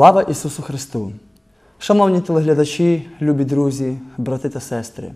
Слава Ісусу Христу! Шановні телеглядачі, любі друзі, брати та сестри!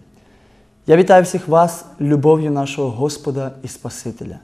Я вітаю всіх вас любов'ю нашого Господа і Спасителя.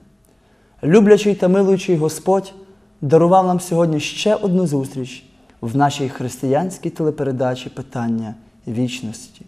Люблячий та милуючий Господь дарував нам сьогодні ще одну зустріч в нашій християнській телепередачі Питання вічності.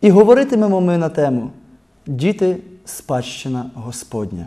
І говоритимемо ми на тему Діти спадщина Господня.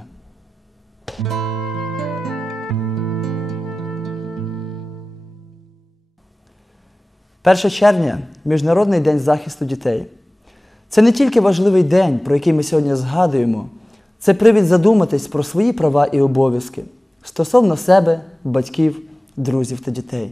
1 червня Міжнародний день захисту дітей. Це не тільки важливий день, про який ми сьогодні згадуємо, це привід задуматись про свої права і обов'язки стосовно себе, батьків, друзів та дітей.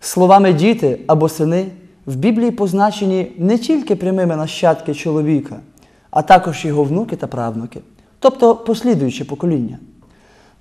Словами діти або сини в Біблії позначені не тільки прямими нащадки чоловіка, а також його внуки та правнуки, тобто послідуюче покоління.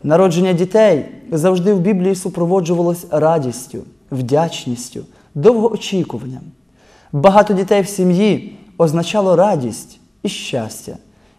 Народження дітей завжди в Біблії супроводжувалось радістю, вдячністю, довгоочікуванням. Багато дітей в сім'ї означало радість і щастя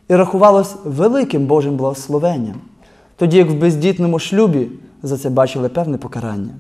і рахувалось великим Божим благословенням, тоді як в бездітному шлюбі за це бачили певне покарання.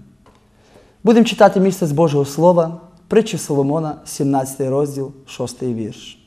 Будемо читати місце з Божого Слова, притчі Соломона, 17 розділ, 6 вірш.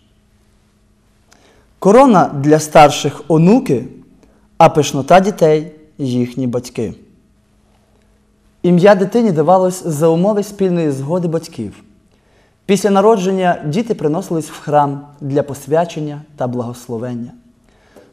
Корона для старших онуки, а пишнота дітей їхні батьки. Ім'я дитині давалось за умови спільної згоди батьків. Після народження діти приносились в храм для посвячення та благословення.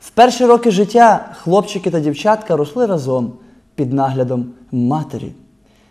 В перші роки життя хлопчики та дівчатка росли разом під наглядом матері.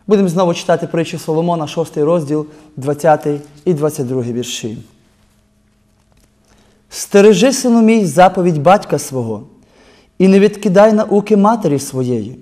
Будемо знову читати притчі Соломона, 6 розділ, 20 і 22 вірші. Стережи, сину мій, заповідь батька свого, і не відкидай науки матері своєї.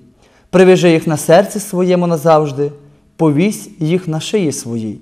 Привяжи їх на серці своєму назавжди, повісь їх на шиї своїй.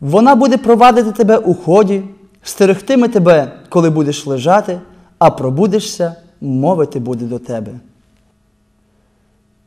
Вона буде провадити тебе у ході, стерегтиме тебе, коли будеш лежати, а пробудешся, мовити буде до тебе.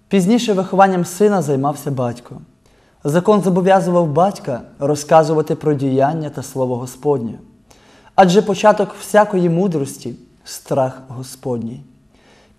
Пізніше вихованням сина займався батько. Закон зобов'язував батька розказувати про діяння та слово Господнє. Адже початок всякої мудрості страх Господній.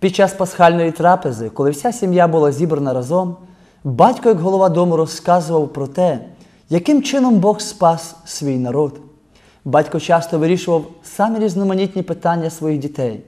Під час пасхальної трапези, коли вся сім'я була зібрана разом, батько, як голова дому, розказував про те, яким чином Бог спас свій народ. Батько часто вирішував самі різноманітні питання своїх дітей,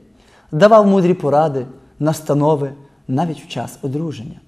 давав мудрі поради, настанови навіть в час одруження.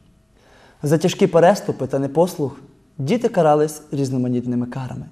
За тяжкі переступи та непослух діти карались різноманітними карами.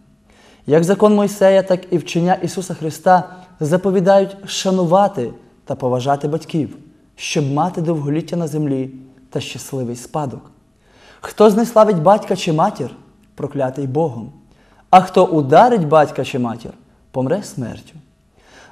Як закон Мойсея, так і вчення Ісуса Христа заповідають шанувати та поважати батьків щоб мати довголіття на землі та щасливий спадок. Хто знеславить батька чи матір, проклятий Богом, а хто ударить батька чи матір, помре смертю.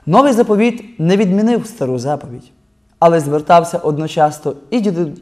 Новий заповіт не відмінив стару заповідь, але звертався одночасно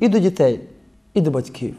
і до дітей, і до батьків.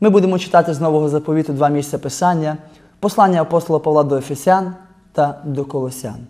Ми будемо читати з нового заповіту два місця Писання, послання апостола Павла до Ефесян та до Колосян.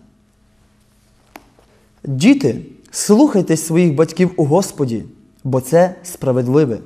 Діти. Слухайтесь своїх батьків у Господі, бо це справедливе.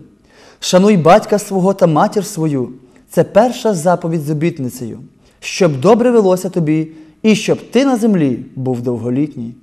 Шануй батька свого та матір свою це перша заповідь з обітницею, щоб добре велося тобі і щоб ти на землі був довголітній.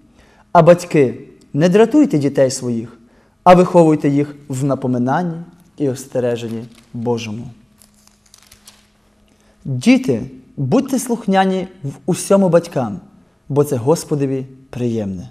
А батьки, не дратуйте дітей своїх, а виховуйте їх в напоминанні і остереженні Божому. Діти, будьте слухняні в усьому батькам, бо це Господові приємне.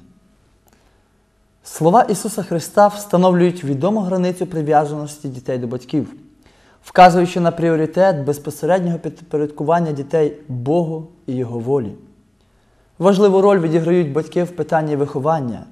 Слова Ісуса Христа встановлюють відому границю прив'язаності дітей до батьків, вказуючи на пріоритет безпосереднього підпорядкування дітей Богу і Його волі. Важливу роль відіграють батьки в питанні виховання.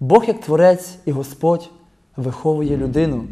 Бог, як Творець і Господь, виховує людину,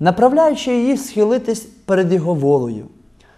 направляючи її схилитись перед Його волею,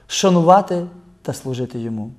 шанувати та служити йому.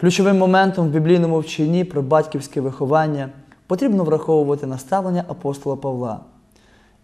Ключовим моментом в біблійному вченні про батьківське виховання потрібно враховувати наставлення апостола Павла.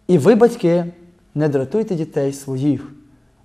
І ви, батьки, не дратуйте дітей своїх,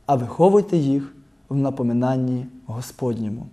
а виховуйте їх в напоминанні Господньому.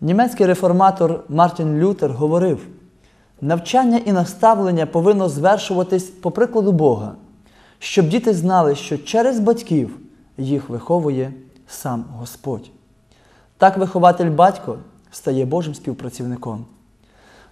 Німецький реформатор Мартін Лютер говорив: навчання і наставлення повинно звершуватись по прикладу Бога, щоб діти знали, що через батьків їх виховує сам Господь. Так вихователь батько стає Божим співпрацівником.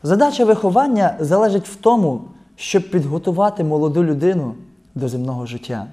Задача виховання залежить в тому, щоб підготувати молоду людину до земного життя.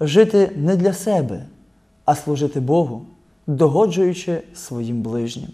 жити не для себе, а служити Богу, догоджуючи своїм ближнім.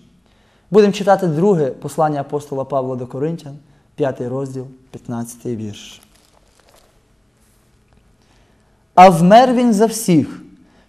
Будемо читати друге послання апостола Павла до Коринтян, 5 розділ, 15 вірш. А вмер він за всіх,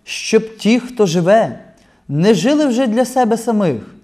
щоб ті, хто живе, не жили вже для себе самих,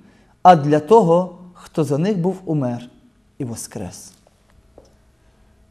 а для того, хто за них був умер і воскрес.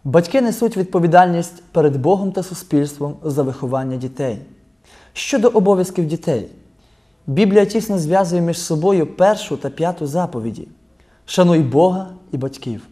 Батьки несуть відповідальність перед Богом та суспільством за виховання дітей. Щодо обов'язків дітей, Біблія тісно зв'язує між собою першу та п'яту заповіді шануй Бога і батьків.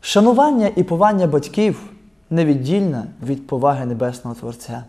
Шанування і повання батьків невіддільне від поваги Небесного Творця.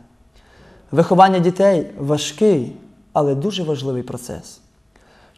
Виховання дітей важкий, але дуже важливий процес.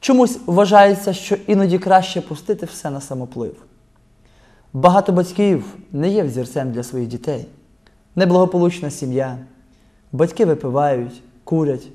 Чомусь вважається, що іноді краще пустити все на самоплив. Багато батьків не є взірцем для своїх дітей, неблагополучна сім'я, батьки випивають, курять,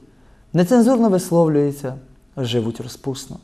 нецензурно висловлюються, живуть розпусно.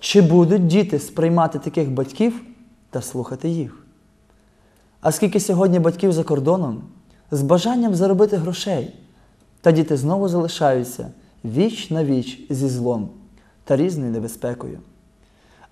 Чи будуть діти сприймати таких батьків та слухати їх? А скільки сьогодні батьків за кордоном з бажанням заробити грошей, та діти знову залишаються віч на віч зі злом та різною небезпекою.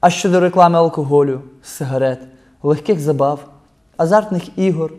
А щодо реклами алкоголю, сигарет, легких забав, азартних ігор,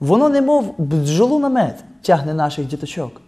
воно немов бджолу на мед тягне наших діточок.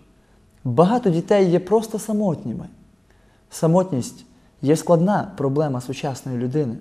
Багато дітей є просто самотніми. Самотність є складна проблема сучасної людини.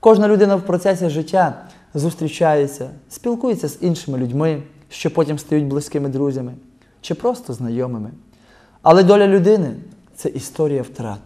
Кожна людина в процесі життя зустрічається, спілкується з іншими людьми, що потім стають близькими друзями чи просто знайомими. Але доля людини це історія втрат.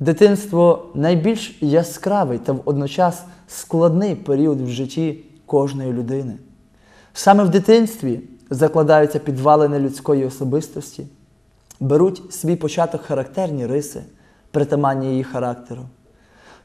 Дитинство найбільш яскравий та водночас складний період в житті кожної людини. Саме в дитинстві закладаються підвалини людської особистості, беруть свій початок характерні риси, притаманні її характеру.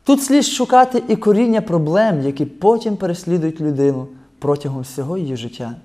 Тут слід шукати і коріння проблем, які потім переслідують людину протягом всього її життя.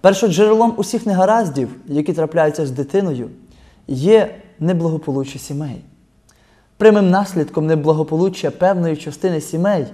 Першоджерелом усіх негараздів, які трапляються з дитиною, є неблагополуччя сімей. Прямим наслідком неблагополуччя певної частини сімей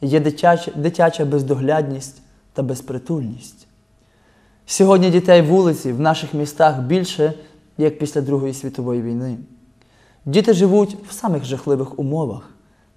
є дитяча, дитяча бездоглядність та безпритульність. Сьогодні дітей вулиці в наших містах більше, як після Другої світової війни. Діти живуть в самих жахливих умовах,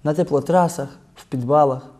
на теплотрасах, в підвалах.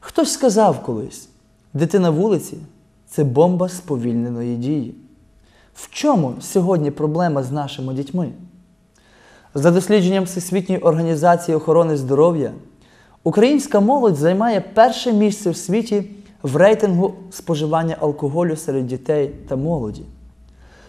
Хтось сказав колись, дитина вулиці це бомба сповільненої дії. В чому сьогодні проблема з нашими дітьми? За дослідженням Всесвітньої організації охорони здоров'я, українська молодь займає перше місце в світі в рейтингу споживання алкоголю серед дітей та молоді.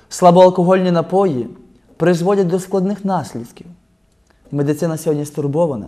Слабоалкогольні напої призводять до складних наслідків. Медицина сьогодні стурбована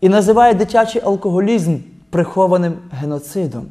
і називає дитячий алкоголізм прихованим геноцидом.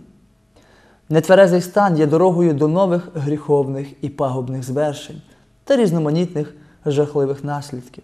Нетверезий стан є дорогою до нових гріховних і пагубних звершень та різноманітних жахливих наслідків.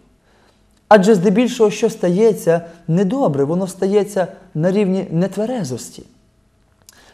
Адже здебільшого, що стається недобре, воно стається на рівні нетверезості.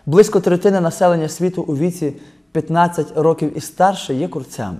Близько третини населення світу у віці 15 років і старше є курцями.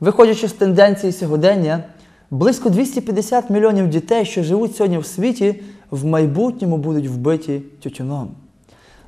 Виходячи з тенденції сьогодення, близько 250 мільйонів дітей, що живуть сьогодні в світі, в майбутньому будуть вбиті тютюном.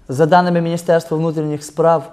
За даними Міністерства внутрішніх справ,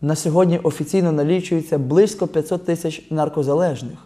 на сьогодні офіційно налічується близько 500 тисяч наркозалежних.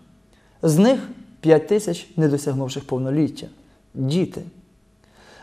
З них 5 тисяч не досягнувших повноліття діти.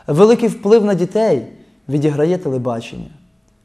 Великий вплив на дітей відіграє телебачення,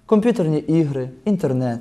комп'ютерні ігри, інтернет.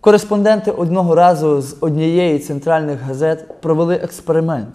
Кореспонденти одного разу з однієї центральних газет провели експеримент.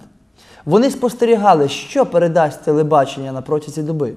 Вони спостерігали, що передасть телебачення на протязі доби.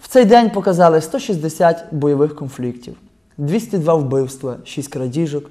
В цей день показали 160 бойових конфліктів, 202 вбивства, 6 крадіжок,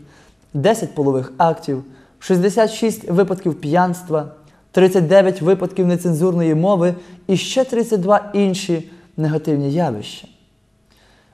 10 полових актів, 66 випадків п'янства, 39 випадків нецензурної мови і ще 32 інші негативні явища.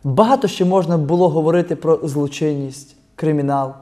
Багато ще можна було говорити про злочинність, кримінал,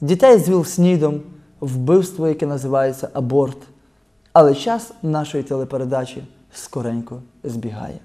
дітей з ВІЛ-СНІДом, вбивство, яке називається аборт. Але час нашої телепередачі скоренько збігає.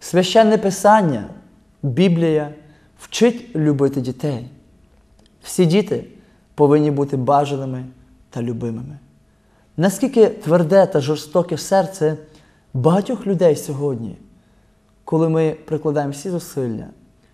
Священне Писання, Біблія вчить любити дітей. Всі діти повинні бути бажаними та любимими. Наскільки тверде та жорстоке серце багатьох людей сьогодні, коли ми прикладаємо всі зусилля,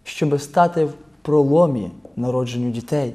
щоб стати в проломі народженню дітей,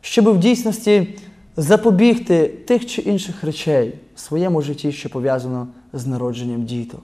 щоб в дійсності запобігти тих чи інших речей в своєму житті, що пов'язано з народженням діток.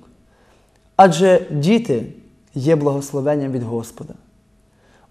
Адже діти є благословенням від Господа.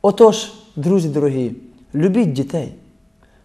Отож, друзі дорогі, любіть дітей,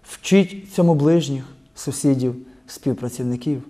вчіть цьому ближніх, сусідів, співпрацівників.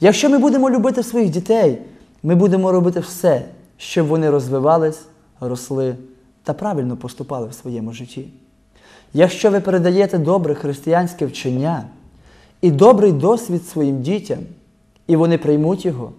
Якщо ми будемо любити своїх дітей, ми будемо робити все, щоб вони розвивались, росли та правильно поступали в своєму житті. Якщо ви передаєте добре християнське вчення і добрий досвід своїм дітям, і вони приймуть його,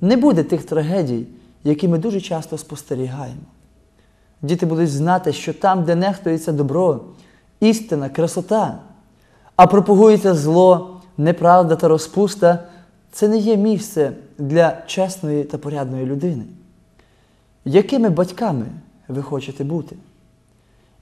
не буде тих трагедій, які ми дуже часто спостерігаємо. Діти будуть знати, що там, де нехтується добро, істина, красота, а пропагується зло, неправда та розпуста, це не є місце для чесної та порядної людини. Якими батьками ви хочете бути?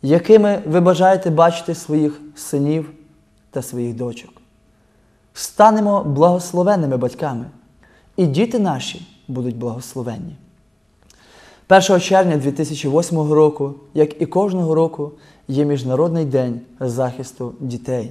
Якими ви бажаєте бачити своїх синів та своїх дочок? Станемо благословенними батьками, і діти наші будуть благословенні. 1 червня 2008 року, як і кожного року, є Міжнародний день захисту дітей.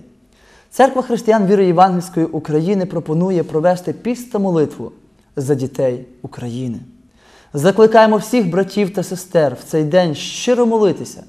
Церква християн віри Євангельської України пропонує провести піст та молитву за дітей України. Закликаємо всіх братів та сестер в цей день щиро молитися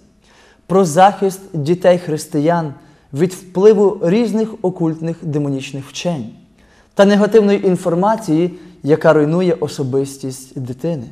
про захист дітей християн від впливу різних окультних демонічних вчень та негативної інформації, яка руйнує особистість дитини,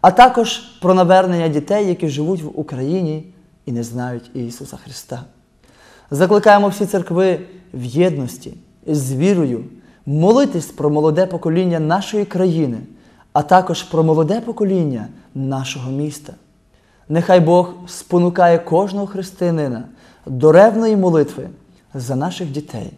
а також про навернення дітей, які живуть в Україні і не знають Ісуса Христа. Закликаємо всі церкви в єдності з вірою молитись про молоде покоління нашої країни, а також про молоде покоління нашого міста. Нехай Бог спонукає кожного християнина до ревної молитви за наших дітей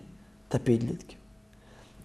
та підлітків.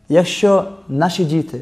Якщо наші діти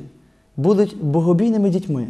будуть богобійними дітьми,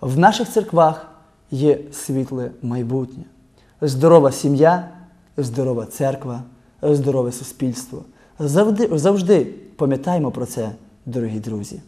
в наших церквах є світле майбутнє, здорова сім'я, здорова церква, здорове суспільство. Завжди, завжди пам'ятаємо про це, дорогі друзі.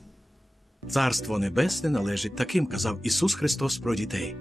Царство Небесне належить таким, казав Ісус Христос про дітей.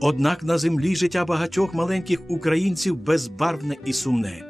Однак на землі життя багатьох маленьких українців безбарвне і сумне.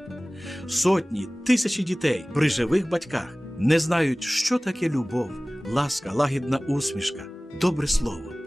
Сотні, тисячі дітей при живих батьках не знають, що таке любов, ласка, лагідна усмішка, добре слово.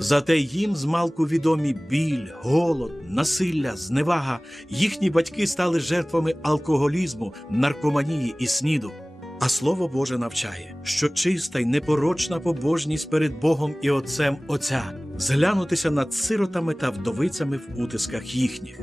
Зате їм змалку відомі біль, голод, насилля, зневага. Їхні батьки стали жертвами алкоголізму, наркоманії і сніду. А слово Боже навчає, що чиста й непорочна побожність перед Богом і Отцем Отця зглянутися над сиротами та вдовицями в утисках їхніх.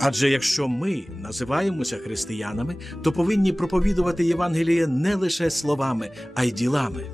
Адже якщо ми називаємося християнами, то повинні проповідувати Євангеліє не лише словами, а й ділами.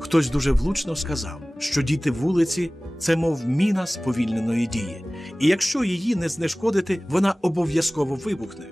Хтось дуже влучно сказав, що діти вулиці це мов міна сповільненої дії, і якщо її не знешкодити, вона обов'язково вибухне.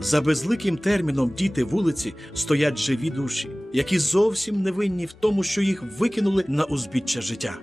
За безликим терміном діти вулиці стоять живі душі, які зовсім не винні в тому, що їх викинули на узбіччя життя.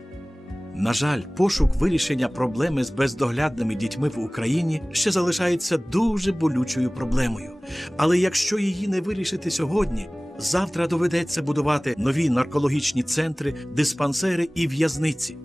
На жаль, пошук вирішення проблеми з бездоглядними дітьми в Україні ще залишається дуже болючою проблемою. Але якщо її не вирішити сьогодні, завтра доведеться будувати нові наркологічні центри, диспансери і в'язниці.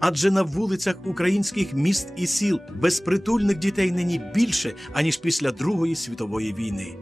Адже на вулицях українських міст і сіл безпритульних дітей нині більше, аніж після Другої світової війни.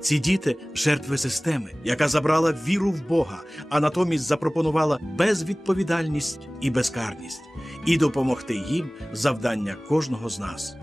Ці діти жертви системи, яка забрала віру в Бога, а натомість запропонувала безвідповідальність і безкарність, і допомогти їм завдання кожного з нас.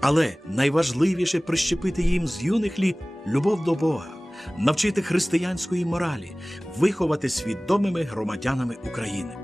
Але найважливіше прищепити їм з юних літ любов до Бога, навчити християнської моралі, виховати свідомими громадянами України.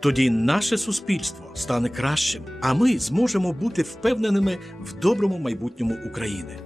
Тоді наше суспільство стане кращим, а ми зможемо бути впевненими в доброму майбутньому України.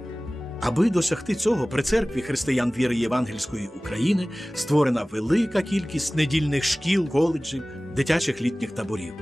Аби досягти цього, при церкві християн віри Євангельської України створена велика кількість недільних шкіл, коледжів, дитячих літніх таборів.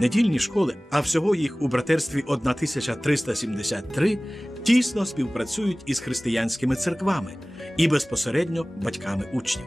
Недільні школи, а всього їх у братерстві 1373, тісно співпрацюють із християнськими церквами і безпосередньо батьками учнів.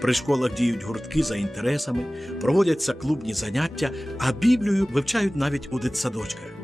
При школах діють гуртки за інтересами, проводяться клубні заняття, а Біблію вивчають навіть у дитсадочках.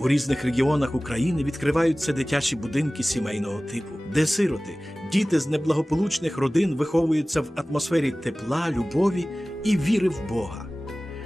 У різних регіонах України відкриваються дитячі будинки сімейного типу, де сироти, діти з неблагополучних родин виховуються в атмосфері тепла, любові і віри в Бога.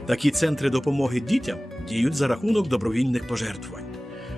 Такі центри допомоги дітям діють за рахунок добровільних пожертвувань.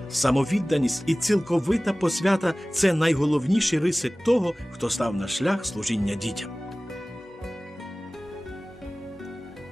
Самовідданість і цілковита посвята це найголовніші риси того, хто став на шлях служіння дітям.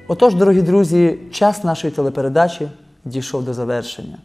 Отож, дорогі друзі, час нашої телепередачі дійшов до завершення.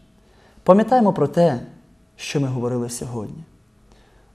Пам'ятаємо про те, що ми говорили сьогодні.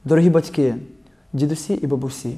Дорогі батьки, дідусі і бабусі,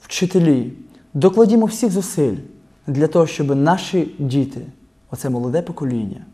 вчителі, докладімо всіх зусиль для того, щоб наші діти, оце молоде покоління,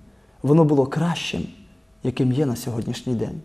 воно було кращим, яким є на сьогоднішній день,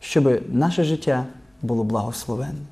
щоб наше життя було благословенне.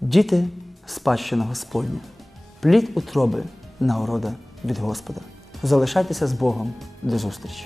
Діти спадщина Господня, плід утроби нагорода від Господа. Залишайтеся з Богом до зустрічі.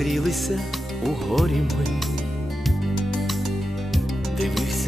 Стрілися у горі ми,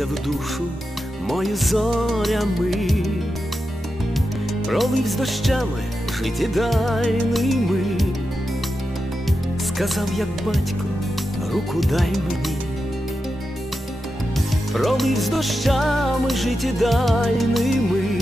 дивився в душу мою зорями, пролив з дощами життєдайними, сказав, як батько, руку дай мені, пролив з дощами життєдайними,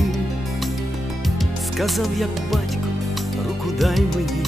сказав, як батько, руку дай мені.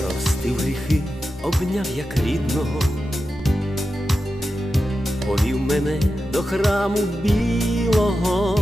Простив гріхи, обняв як рідного, повів мене до храму білого,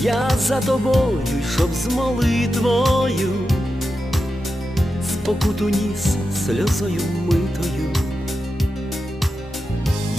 я за тобою йшов з молитвою, спокуту ніс сльозою митою.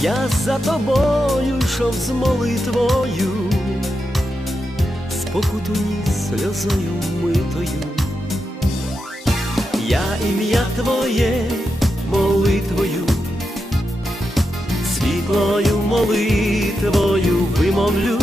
Я за тобою йшов з молитвою, спокуту ніс сльозою митою. Я ім'я Твоє молитвою, світлою молитвою вимовлю.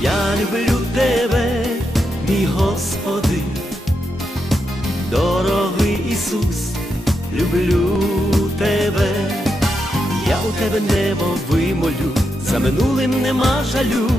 Я люблю Тебе, мій Господи, дорогий Ісус, люблю Тебе, я у Тебе небо вимолю, за минулим нема жалю,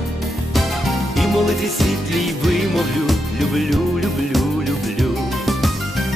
і молитві світлій вимовлю, люблю, люблю, люблю.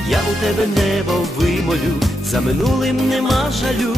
Я у тебе небо вимолю, за минулим нема жалю,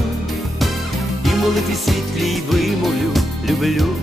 в молитві світлій вимолю, люблю,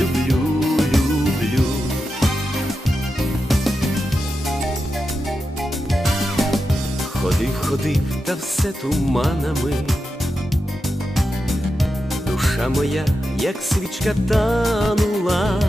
люблю, люблю. Ходив, ходив, та все туманами, душа моя, як свічка танула,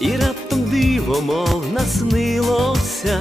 і раптом диво, мов наснилося.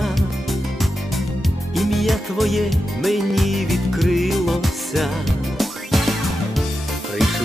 Ім'я Твоє мені відкрилося,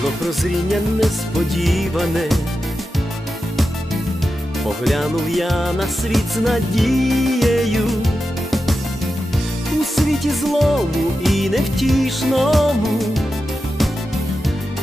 прийшло прозріння несподіване, поглянув я на світ з надією, у світі злому і невтішному,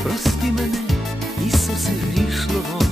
прости мене, Ісусе грішного,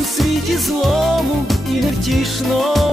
у світі злому і невтішному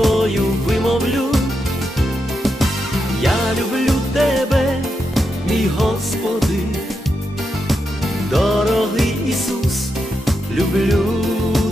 молитвою вимовлю, я люблю Тебе, мій Господи, дорогий Ісус, люблю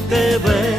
Тебе,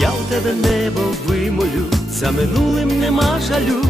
я у Тебе небо вимолю, за минулим нема жалю.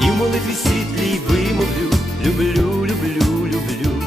І в молитві світлій вимовлю, люблю, люблю, люблю.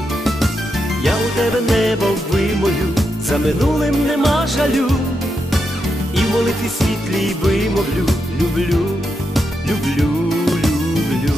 Я у тебе небо вимолю, за минулим нема жалю. Молитві світлій вимовлю, люблю, люблю, люблю.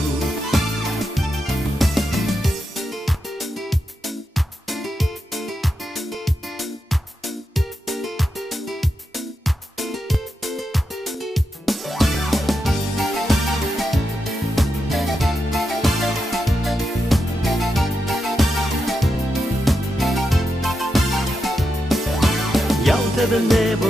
Я у тебе вимолю,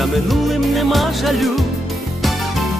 за минулим нема жалю,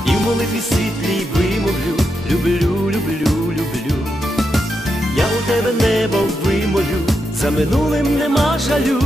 і в молитві світлій вимовлю, люблю, люблю, люблю. Я у тебе небо вимолю, за минулим нема жалю,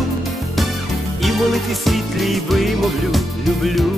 і в молитві світлій вимовлю, люблю,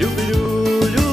люблю, люблю.